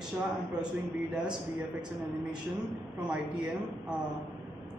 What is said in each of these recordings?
I'm pursuing B.Des, VFX and Animation from ITM. Uh,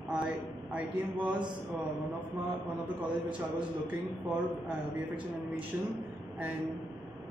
I, ITM was uh, one of my one of the college which I was looking for uh, VFX and Animation, and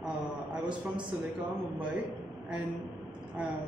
uh, I was from Silica, Mumbai, and uh,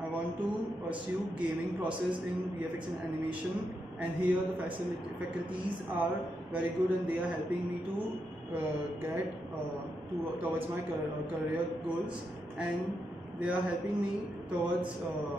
I want to pursue gaming process in VFX and Animation. And here the faculties are very good, and they are helping me to uh, get uh, to, towards my career goals and they are helping me towards uh,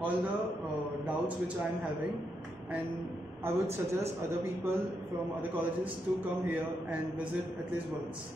all the uh, doubts which I am having and I would suggest other people from other colleges to come here and visit at least once.